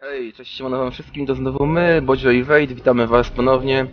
Hej, cześć siemano wam wszystkim, to znowu my, Bodzio i Wade, witamy was ponownie.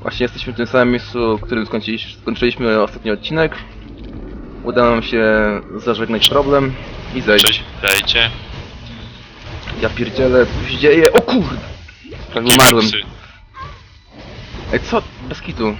Właśnie jesteśmy w tym samym miejscu, w którym skończyliśmy, ostatni odcinek. Udało nam się zażegnać problem i zejść. Cześć, dajcie. Ja pierdzielę, co się dzieje? O kurde! Prawie umarłem. Kiksy. Ej, co? Bez kitu.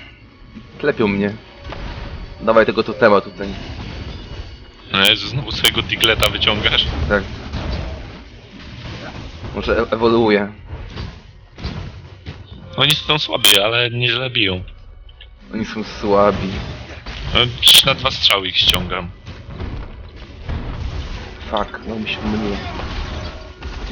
Klepią mnie. Dawaj tego totema tutaj. No Jezu, znowu swojego digleta wyciągasz. Tak. Może e ewoluuje. Oni są słabi, ale nieźle biją. Oni są słabi. No, 3 na 2 strzały ich ściągam. Fuck, no mi się myliło.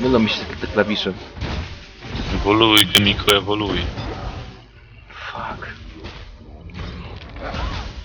Mylą mi się te, te klawisze. Ewoluuj, Gemiku, ewoluuj. Fuck.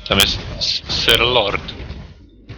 Tam jest S- Sir Lord.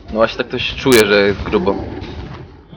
No właśnie tak to się czuje, że jest grubo.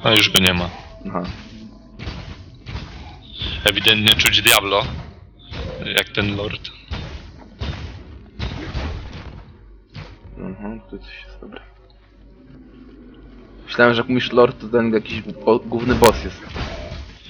No już go nie ma. Aha. Ewidentnie czuć Diablo. Jak ten Lord. Mhm, tu coś jest dobre. Myślałem, że jak mówisz lord, to ten jakiś bo główny boss jest.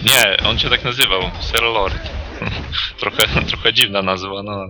Nie, on cię tak nazywał. Sir Lord. trochę, trochę dziwna nazwa, no.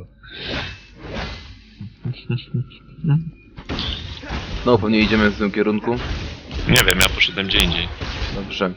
No pewnie idziemy w tym kierunku. Nie wiem, ja poszedłem gdzie indziej. Dobrze.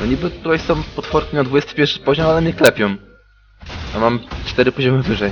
No niby tutaj są potworki na 21 poziom, ale mnie klepią. A mam 4 poziomy wyżej.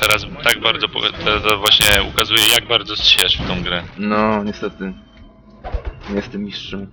Teraz tak bardzo to, to właśnie ukazuje jak bardzo siesz w tą grę. No, niestety. Nie jestem mistrzem.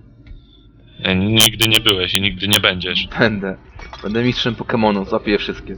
E, Nigdy nie byłeś i nigdy nie będziesz. Będę. Będę mistrzem Pokémonu, złapię je wszystkie.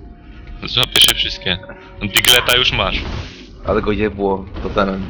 Złapiesz je wszystkie. Digleta już masz. Ale go jebło totemem.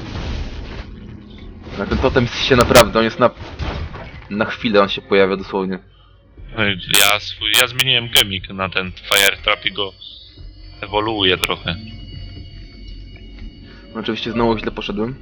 Na ten totem się naprawdę, on jest na... Na chwilę on się pojawia dosłownie. No Ja, swój, ja zmieniłem gemik na ten Fire Trap i go ewoluuje trochę. Oczywiście znowu źle poszedłem.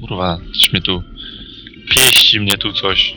Kurwa, coś mnie tu... Pieści mnie tu coś.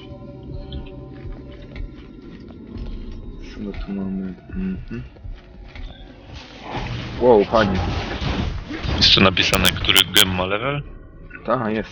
Co my tu mamy? Mhm. Wow, panie. Jest tu napisane, który gem ma level? Ta, jest.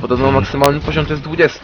Podobno maksymalny poziom to jest 20.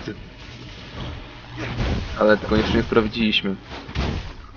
Ale tego jeszcze nie sprawdziliśmy.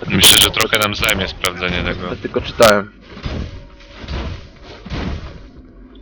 Myślę, że trochę nam zajmie sprawdzenie tego. Ja tylko czytałem.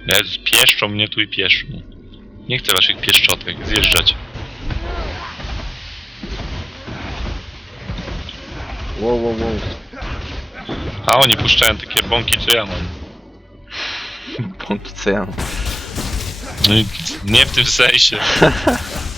Jezus, pieszczą mnie tu i pieszczą. Nie chcę waszych pieszczotek, zjeżdżać. Wow, wow, wow. A oni puszczają takie bąki, co ja mam. Pąki co ja mam. No i nie w tym sensie.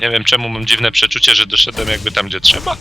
Nie wiem czemu mam dziwne przeczucie, że doszedłem jakby tam gdzie trzeba.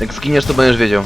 Jak zginiesz to będziesz wiedział.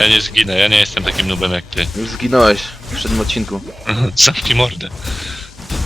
Ja nie zginę, ja nie jestem takim nubem jak ty. Już zginąłeś w przednim odcinku. Zamknij mordę.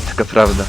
Taka prawda.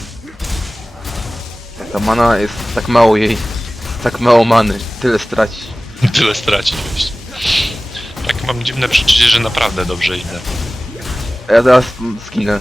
Ta mana jest tak mało jej. Tak mało many. Tyle straci. Tyle stracić właśnie. Tak mam dziwne przeczucie, że naprawdę dobrze idę. A ja zaraz zginę.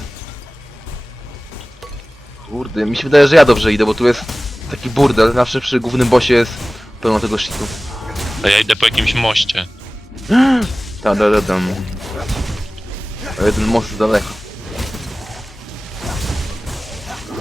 Kurde, mi się wydaje, że ja dobrze idę, bo tu jest taki burdel. Zawsze przy głównym bossie jest pełno tego shitu. A ja idę po jakimś moście. Ta da da dam. A jeden most jest daleko.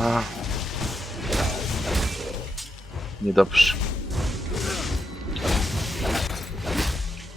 A. Niedobrze.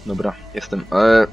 Dobra, jestem. E...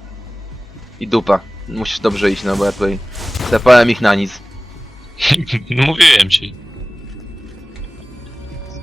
I dupa. Musisz dobrze iść, no bo ja tutaj klepałem ich na nic. No mówiłem ci.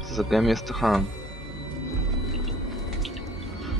Co za gem jest to ham.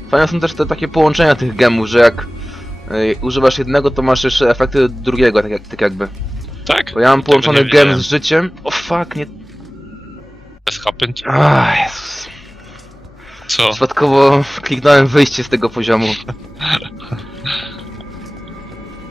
Fajne są też te takie połączenia tych gemów, że jak y, używasz jednego, to masz jeszcze efekty drugiego, tak, jak, tak jakby. Tak? Bo ja mam połączony nie gem wiedziałem. z życiem. O fuck, nie. Has happened? Ah, Jezus. Co? Przypadkowo kliknąłem wyjście z tego poziomu.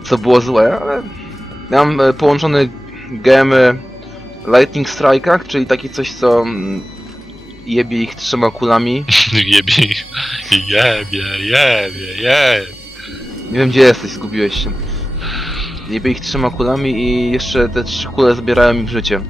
Co było złe, ale. Miałem e, połączony gem e, Lightning Strike'ach, czyli taki coś, co mm, jebie ich trzema kulami. Jebie. Jebie, jebie, jebie. Nie wiem gdzie jesteś, zgubiłeś się. Jebie ich trzema kulami i jeszcze te trzy kule zabierają im życie.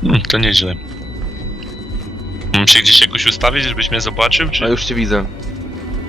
Hmm, to nieźle. Mam się gdzieś jakoś ustawić, żebyś mnie zobaczył, czy... No już cię widzę.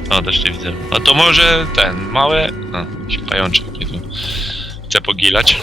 O, też nie widzę. No to może ten, małe... No, jakiś pajączek mnie tu chce pogilać.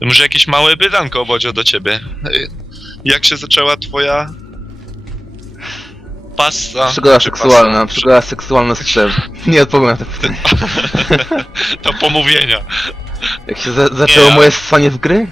To może jakieś małe pytanko, Bodzio, do ciebie. Jak się zaczęła twoja... Pasta... Przygoda czy seksualna, pasta- przygoda seksualna z psem. Nie odpowiem na to pytanie. To pomówienia. Jak się za zaczęło Nie, moje ssanie w gry?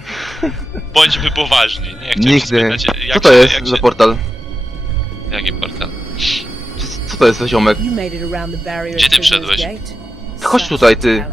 Bądźmy poważni. Nie, Nigdy. Spytać, Co to się, jest za portal? Jaki portal? Co to jest za ziomek? Gdzie ty wszedłeś? Chodź tutaj, ty.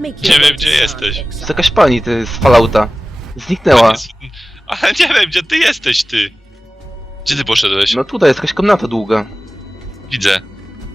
Nie wiem, gdzie jesteś. To jest jakaś pani, ty z Fallouta. Zniknęła. Ale nie wiem, gdzie ty jesteś, ty. Gdzie ty poszedłeś? No tutaj jest jakaś komnata długa. Widzę.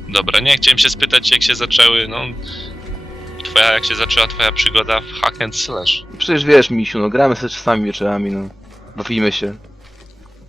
Dobra, nie, chciałem się spytać, jak się zaczęły, no... Twoja, jak się zaczęła twoja przygoda w hack and slash. Przecież wiesz, misiu, no gramy sobie czasami wieczorami, no. Bawimy się.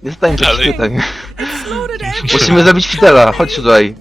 Nie pytań. Exploded everywhere. Musimy zabić Fidela, chodź tutaj.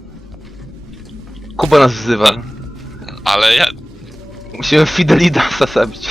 Kuba nas wzywa. Ale ja... Musimy Fidelidasa zabić.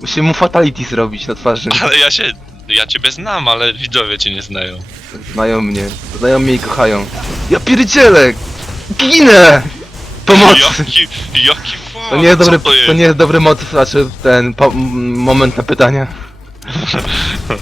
Musimy mu fatality zrobić na twarzy. Ale ja się... Ja ciebie znam, ale widzowie cię nie znają. Znają mnie. Znają mnie i kochają. Ja pierdzielę! Ginę! Pomocy! Jaki... Jaki fuck, To nie jest dobry, to jest? to nie jest dobry motyw, znaczy ten po, moment na pytania.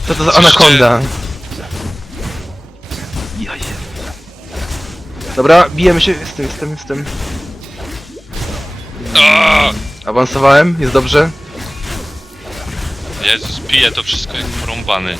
Co to za anakonda? Dobra, bijemy się, jestem, jestem, jestem. Awansowałem, jest dobrze. Jezus, piję to wszystko jak porąbany.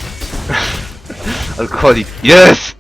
Alkoholik. Jest!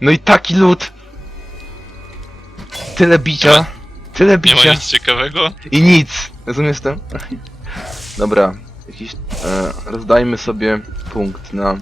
No i taki lód! Tyle bicia. Tyle Nie ma bicia. nic ciekawego? I nic! Rozumiesz to? Dobra, jakiś... E, rozdajmy sobie punkt na...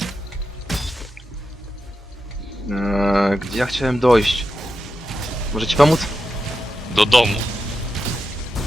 E, gdzie ja chciałem dojść? Może ci pomóc? Do domu.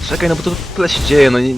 Czekaj, no bo to tyle się dzieje, no nie...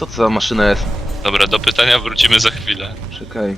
Co to za maszyna jest? Dobra, do pytania wrócimy za chwilę. Czekaj.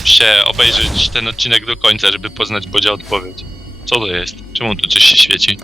Muszę obejrzeć ten odcinek do końca, żeby poznać Bodzia odpowiedź. Co to jest? Czemu tu coś się świeci?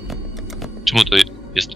Czemu to jest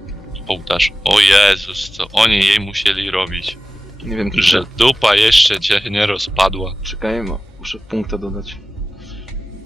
ołtarz? O Jezus, co oni jej musieli robić? Nie wiem, Że że... dupa jeszcze cię nie rozpadła. Czekaj, mo- muszę punkta dodać.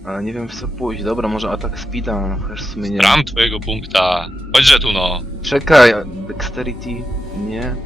Ale nie wiem w co pójść. Dobra, może atak speeda, chociaż w sumie nie. Ram twojego punkta. Chodźże tu no. Czekaj, a dexterity? Nie.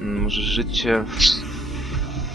Mm, Może życie...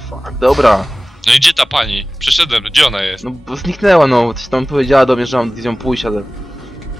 Fuck, dobra. No i gdzie ta pani? Przyszedłem, gdzie ona jest? No bo zniknęła, no. Coś tam powiedziała do mnie, że mam z nią pójść, ale...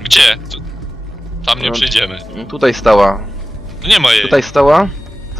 Gdzie? Tu- Tam nie No. przejdziemy. No, tutaj stała. No nie ma jej. Tutaj stała?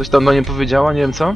Coś tam do niej powiedziała, nie wiem co?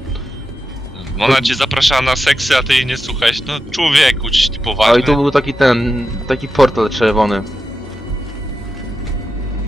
Ona cię zapraszała na seksy, a ty jej nie słuchałeś. No człowieku, czy ty A poważny? i tu był taki ten... Taki portal czerwony.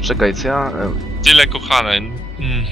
Czekaj, co ja... e, Tyle kochane. Mm,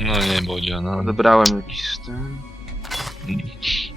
No nie, Bodzio, no. Odebrałem jakiś... Ten...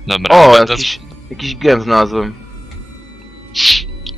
Dobra, O, będąc, jakiś... Jakiś gem znalazłem.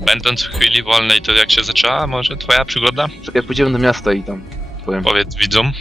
będąc w chwili wolnej, to jak się zaczęła może twoja przygoda? Czekaj, pójdziemy do miasta i tam... Powiem. Powiedz widzom.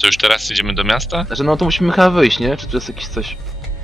Co już teraz idziemy do miasta? Znaczy, no to musimy chyba wyjść, nie? Czy to jest jakieś coś...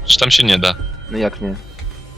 Czy tam się nie da? No jak nie?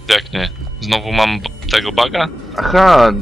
Jak nie? Znowu mam b- tego baga? Aha!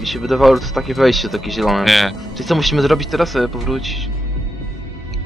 Mi się wydawało, że to jest takie wejście, takie zielone. Nie. Czyli co musimy zrobić teraz? E, Powrócić?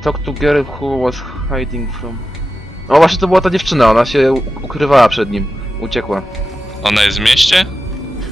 Talk to girl who was hiding from... O właśnie to była ta dziewczyna, ona się u- ukrywała przed nim. Uciekła. Ona jest w mieście?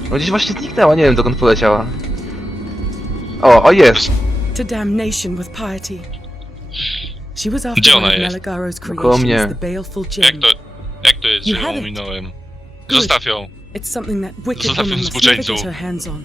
No gdzieś właśnie zniknęła, nie wiem dokąd poleciała. O, o jest! To damnation with piety. She was after Gdzie one ona of jest? Melagaro's Koło mnie. creations, the baleful Jak gem. to... Jak to jest, You że ją ominąłem? Zostaw ją. It's something that wicked Zostaw woman ją must never zboczeńcu. get her hands on.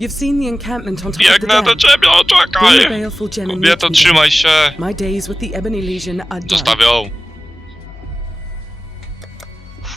You've seen the encampment on top of the Biegnę dam. do ciebie, Bring the czekaj! baleful gem and meet Kobieto, me there. trzymaj się! My days with the Ebony Legion are done. Zostaw ją.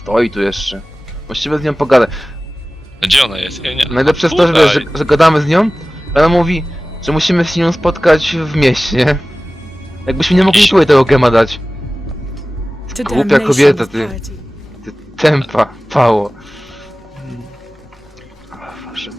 Stoi tu jeszcze. Właściwie z nią pogadać. Gdzie ona jest? Ja nie... Najlepsze jest to, że, wiesz, że, że gadamy z nią, a ona mówi, że musimy się nią spotkać w mieście? Jakbyśmy nie mogli tutaj tego gema dać. To Głupia kobieta, ty. Ty tempa, pało. O, Boże.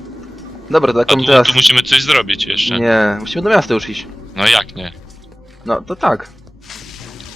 Dobra, to A jaką tu, teraz... tu musimy coś zrobić jeszcze. Nie, musimy do miasta już iść. No jak nie? No, to tak.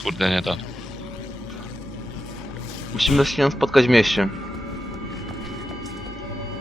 Kurde, nie to. Musimy się spotkać w mieście.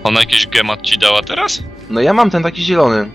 Ona jakiś gemat ci dała teraz? No ja mam ten taki zielony.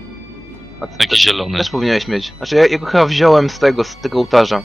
A ty Jakiś zielony. też powinieneś mieć. Znaczy ja, ja go chyba wziąłem z tego, z tego ołtarza.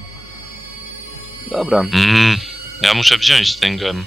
Dobra, Mmm, ja muszę wziąć ten gem.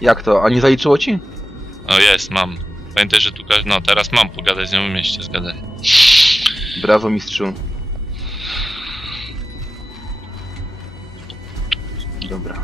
jak to? A nie zaliczyło ci? O jest, mam. Pamiętaj, że tu każ... No, teraz mam pogadać z nią w mieście, zgadza się. Brawo mistrzu. Dobra.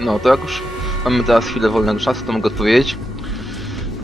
No to jak już mamy teraz chwilę wolnego czasu, to mogę odpowiedzieć.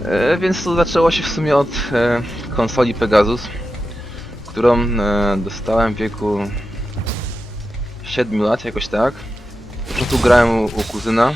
E, więc to zaczęło się w sumie od e, konsoli Pegasus, którą e, dostałem w wieku 7 lat, jakoś tak. Na początku grałem u, u kuzyna.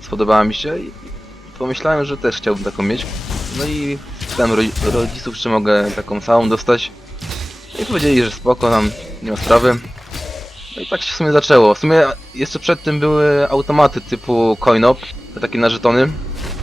Spodobała mi się i pomyślałem, że też chciałbym taką mieć. No i pytałem ro- rodziców, czy mogę taką samą dostać. I powiedzieli, że spoko, tam nie ma sprawy. No i tak się w sumie zaczęło. W sumie jeszcze przed tym były automaty typu CoinOp, takie na żetony.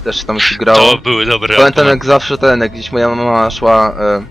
Też tam się grało. To były dobre Pamiętam jak zawsze ten, jak gdzieś moja mama szła e,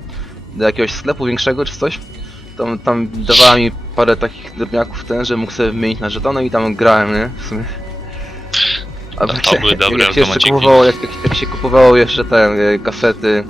do jakiegoś sklepu większego czy coś, to tam dawała mi parę takich drobniaków ten, że mógł sobie wymienić na żetony i tam grałem, nie? W sumie. A To- to były dobre jak się jeszcze kupowało, jak, jak, jak się kupowało jeszcze te e, kasety,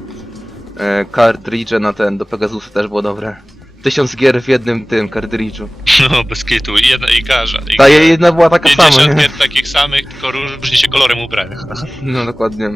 e, cartridge na ten, do Pegasusa też było dobre. Tysiąc gier w jednym tym cartridge'u. No, bez kitu. I jedna i każda. I Ta jedna była taka sama, 50 nie? gier takich samych, tylko różni się kolorem ubrania. No dokładnie.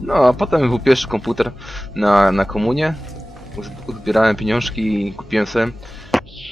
No a potem był pierwszy komputer na, na komunie. Uz- Uzbierałem pieniążki i kupiłem sobie.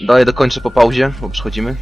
Dalej dokończę po pauzie, bo przechodzimy.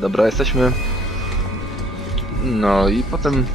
Dobra, jesteśmy. No i potem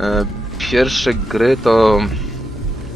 e, pierwsze gry to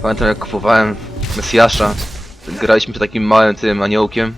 pamiętam jak kupowałem Mesjasza. Graliśmy przy takim małym tym aniołkiem.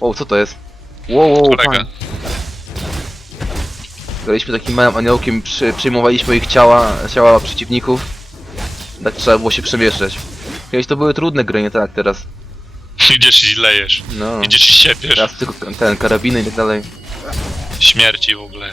O, co to jest? Wow, wow, Kolega. pan. Graliśmy takim małym aniołkiem, przy, przyjmowaliśmy ich ciała, ciała przeciwników. Tak trzeba było się przemieszczać. Kiedyś to były trudne gry, nie tak jak teraz. Idziesz i lejesz. No. Idziesz i siepiesz. Teraz tylko ten karabiny i tak dalej. Śmierci w ogóle.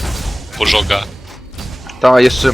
Pożoga. Ta jeszcze.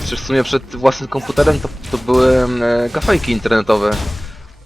Jeszcze w sumie przed własnym komputerem to, to były e, kafejki internetowe.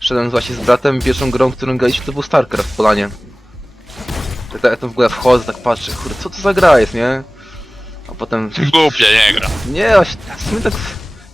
Szedłem właśnie z bratem i pierwszą grą, którą graliśmy to był StarCraft w Polanie. Tak, tak, ja tam w ogóle wchodzę, tak patrzę, kurde, co to za gra jest, nie? A potem Głupie, nie gra. Nie, właśnie w sumie tak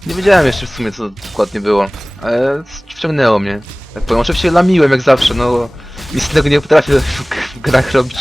nie wiedziałem jeszcze w sumie co dokładnie było, ale wciągnęło mnie. Tak powiem, oczywiście lamiłem jak zawsze, no nic tego nie potrafię w, grach robić.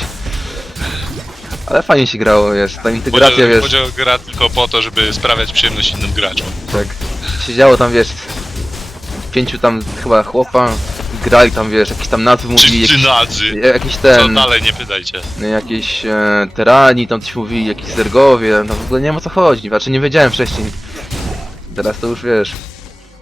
Ale fajnie się grało, wiesz, ta integracja, Podział, wiesz, podział gra tylko po to, żeby sprawiać przyjemność innym graczom. tak. Siedziało tam, wiesz, pięciu tam chyba chłopa, grali tam, wiesz, jakieś tam nazwy mówili, jakiś, jakiś Co ten, dalej, nie pytajcie. jakieś e, terani, tam coś mówili, jakieś zergowie, no w ogóle nie wiem o co chodzi, znaczy nie wiedziałem wcześniej. Teraz to już wiesz.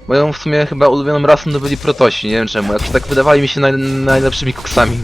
Moją w sumie chyba ulubioną rasą to byli protosi, nie wiem czemu, jakoś tak wydawali mi się naj, najlepszymi koksami.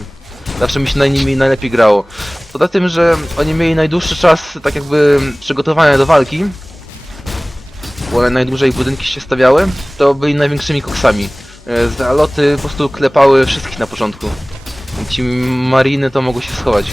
Zawsze mi się na nimi najlepiej grało. Poza tym, że oni mieli najdłuższy czas tak jakby przygotowania do walki, bo najdłużej budynki się stawiały, to byli największymi koksami. E, Zaloty po prostu klepały wszystkich na początku. Ci mariny to mogły się schować.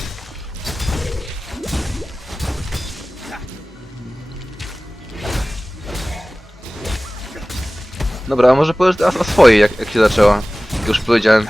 Dobra, a może powiesz teraz o swojej, jak, jak się zaczęła. Jak już powiedziałem.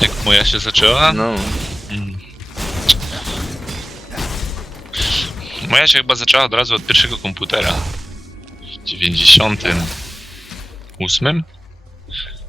Jak moja się zaczęła? No. Mm. Moja się chyba zaczęła od razu od pierwszego komputera. W 98?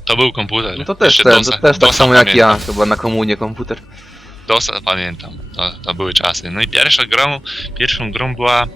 To był komputer. No to też, Jeszcze ten, DOSa- to też tak samo jak ja, pamiętam. chyba na komunie komputer. DOSa pamiętam. To, to były czasy. No i pierwsza grą, pierwszą grą była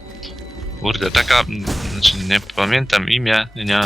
kurde, taka, mm, znaczy nie pamiętam imię, nie,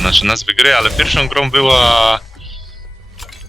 znaczy nazwy gry, ale pierwszą grą była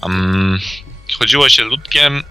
um, chodziło się ludkiem,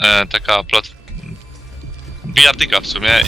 e, taka plat, bijatyka w sumie e,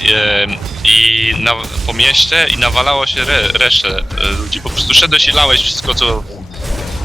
i na, po mieście i nawalało się re, resztę e, ludzi, po prostu szedłeś i lałeś wszystko co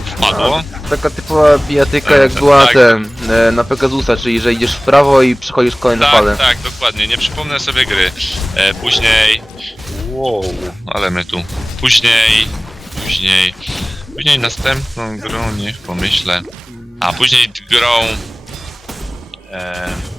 wpadło. Taka typowa bijatyka Tak, jak tak, była tak. ten, e, na Pegasusa, czyli że idziesz w prawo i przechodzisz kolejne fale. Tak, tak, dokładnie, nie przypomnę sobie gry. E, później. Wow, ale my tu. Później. Później. Później następną grą, niech pomyślę. A później grą. E,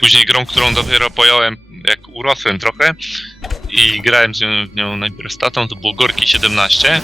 później grą, którą dopiero pojąłem, jak urosłem trochę i grałem z nią, w nią najpierw z tatą, to było Gorki 17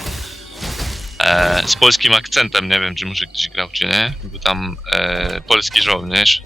e, z polskim akcentem, nie wiem czy może ktoś grał czy nie, był tam e, polski żołnierz.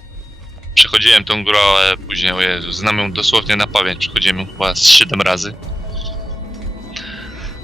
Przechodziłem tą grę, ale później, o Jezu, znam ją dosłownie na pamięć, przechodziłem ją chyba z 7 razy.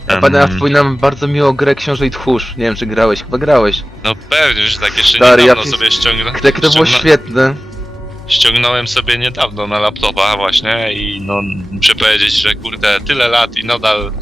Ja pamiętam, ja wspominam bardzo miło grę Książę i Tchórz. Nie wiem czy grałeś, chyba grałeś. No pewnie, że tak jeszcze Stary, ja niedawno pis- sobie ściągnę. Jakie to było ściągnę- świetne. Ściągnąłem sobie niedawno na laptopa właśnie i no muszę powiedzieć, że kurde, tyle lat i nadal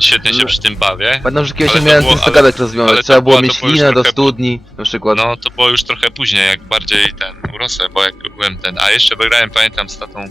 świetnie się przy tym bawię. Pamiętam, że kiedyś nie miałem ale- zagadek rozwiązać. Trzeba było mieć linę do studni, na przykład. No to było już trochę później, jak bardziej ten urosłem, bo jak byłem ten. A jeszcze grałem, pamiętam z tatą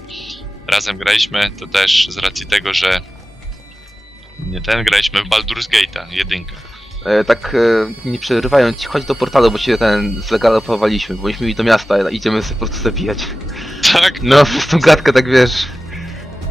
razem graliśmy, to też z racji tego, że nie ten, graliśmy w Baldur's Gate'a, jedynkę. E, tak e, nie przerywając ci, chodź do portalu, bo cię ten zlegalopowaliśmy. Byliśmy mi do miasta, i idziemy sobie po prostu zabijać. Tak? No, przez tą gadkę tak wiesz.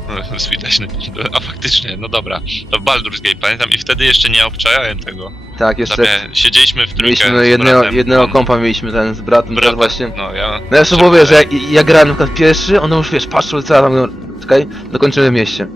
No, Widać, no, a faktycznie, no dobra. To Baldur's Gate, pamiętam i wtedy jeszcze nie obczajałem tego. Tak, jeszcze Sobie siedzieliśmy w trójkę mieliśmy z jednego, bratem. jednego On- kompa, mieliśmy ten z bratem, brat, teraz właśnie. No ja... No jeszcze było, wiesz, że ja, ja grałem na przykład pierwszy, on już wiesz, patrzył co ja tam, czekaj, dokończymy w mieście.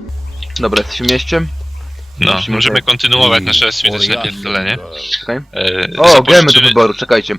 Dobra, jesteśmy w mieście, No, musimy możemy tak- kontynuować nasze świetne pierdolenie. czekaj. E, O, gemy do wyboru, czekajcie.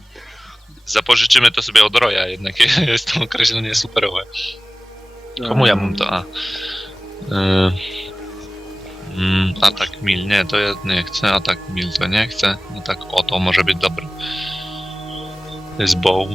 Zapożyczymy to sobie od Roya, jednak jest to określenie superowe. Komu ja mam to? A. Yy. Mm, atak mil, nie, to ja nie chcę, atak mil to nie chcę. No tak, o to może być dobre. To jest bow,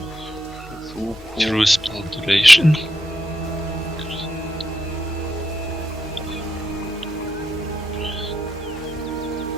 Słuchu. through spell duration.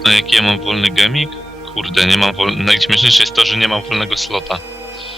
A jaki ja mam wolny gemik? Kurde, nie mam wolny. Najśmieszniejsze jest to, że nie mam wolnego slota.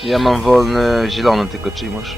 Ja mam wolny zielony tylko, czyli masz...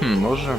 Hmm, może...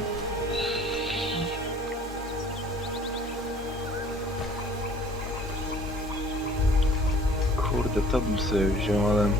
Kurde, to bym sobie wziął, ale...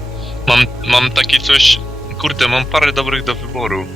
Mam, mam takie coś. Kurde, mam parę dobrych do wyboru.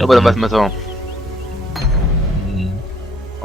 Dobra, wezmę to.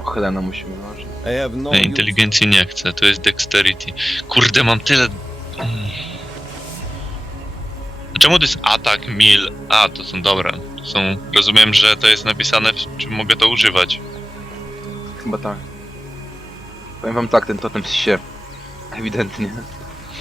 Helena musimy ważyć. I have no Ja inteligencji nie chcę, to jest dexterity. Kurde, mam tyle. Mm. Czemu to jest atak, mil? A, to są dobre. Są. Rozumiem, że to jest napisane, w czym mogę to używać. Chyba tak. Powiem wam tak, ten totem się. Ewidentnie.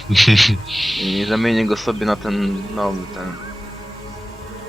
I zamienię go sobie na ten nowy, ten...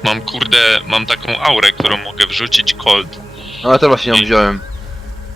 Mam kurde, mam taką aurę, którą mogę wrzucić cold. No ale to właśnie ją I- wziąłem.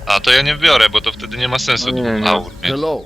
A to ja nie biorę, bo to wtedy nie ma sensu No nie, nie. aur. Nie? Hello.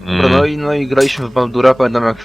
Dobra, no i, no i graliśmy w Baldura, pamiętam jak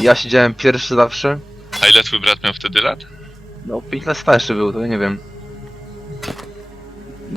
ja siedziałem pierwszy zawsze. A ile twój brat miał wtedy lat? No 5 lat starszy był, to ja nie wiem.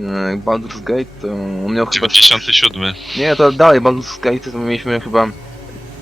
E, Jak Baldur's Gate to on miał chyba... 97. Nie, to dalej Baldur's Gate to mieliśmy chyba...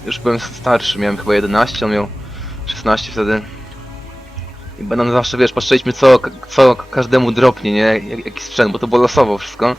Już byłem starszy, miałem chyba 11, on miał 16 wtedy. I będą zawsze, wiesz, patrzyliśmy co, co każdemu dropnie, nie? Jak, jaki sprzęt, bo to było losowo wszystko.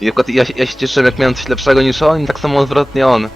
I przykład ja, się- ja się cieszyłem jak miałem coś lepszego niż on i tak samo odwrotnie on.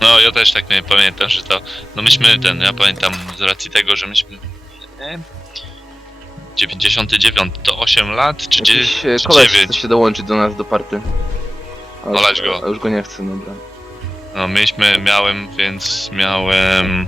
No, ja też tak nie pamiętam, że to. No myśmy ten, ja pamiętam z racji tego, że myśmy. Nie? 99 to 8 lat, czy, Jakiś e, czy koleś chce 9? się dołączyć do nas do party. A już- Olać go. A już go nie chcę, dobra. No, myśmy, miałem, więc miałem.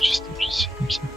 37,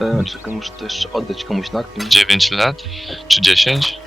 E, czekaj, muszę to jeszcze oddać komuś na kim. 9 lat, czy 10?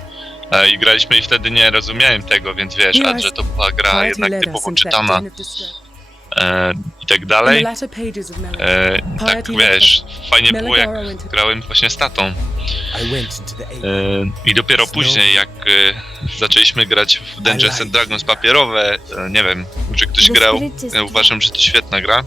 E, I graliśmy i wtedy nie rozumiałem tego, więc wiesz, a że to była gra jednak typowo czytana. E, i tak dalej. E, tak wiesz, fajnie było jak grałem właśnie z tatą. E, I dopiero później, jak e, zaczęliśmy grać w Dungeons and Dragons papierowe, e, nie wiem, czy ktoś grał, ja uważam, że to świetna gra.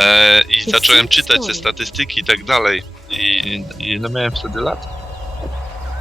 E, I zacząłem czytać te statystyki i tak dalej. I, i ile miałem wtedy lat?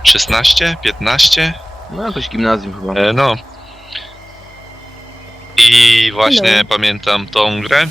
16? 15? No jakoś gimnazjum chyba. E, no. I właśnie Hello. pamiętam tą grę.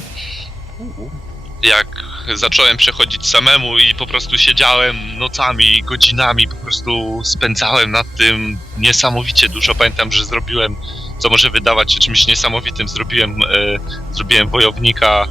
Jak zacząłem przechodzić samemu i po prostu siedziałem nocami, godzinami, po prostu spędzałem nad tym niesamowicie dużo. Pamiętam, że zrobiłem, co może wydawać się czymś niesamowitym, zrobiłem, e, zrobiłem wojownika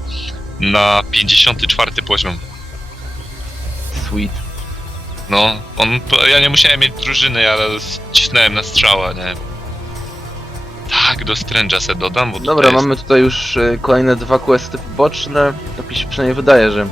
na 54 poziom. Sweet. No, on, ja nie musiałem mieć drużyny, ale cisnąłem na strzała, nie? Tak, do Strange'a se dodam, bo Dobra, tutaj mamy tutaj już e, kolejne dwa questy boczne. Tak mi się przynajmniej wydaje, że.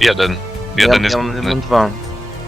jeden. Jeden ja, jest ja mam, główny. mam dwa.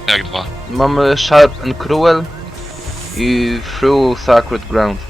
Jak dwa? Mamy Sharp and Cruel i Through Sacred Ground.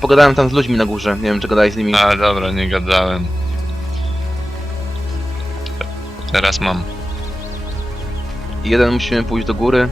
Pogadałem tam z ludźmi na górze, nie wiem czy gadałeś z nimi. A, dobra, nie gadałem. Teraz mam. Jeden musimy pójść do góry,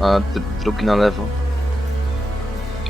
a drugi na lewo.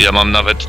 Ja mam nawet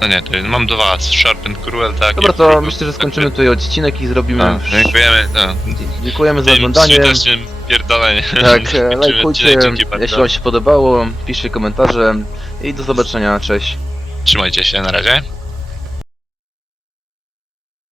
No nie, to mam do was. Sharp and Cruel, tak? Dobra, to myślę, że skończymy tutaj odcinek i zrobimy... A, dziękujemy. No, Dziękujemy za oglądanie. skutecznym pierdoleniem. Tak, e, Kończymy lajkujcie, odcinek. Dzięki bardzo. jeśli wam się podobało, piszcie komentarze i do zobaczenia, cześć. Trzymajcie się, na razie.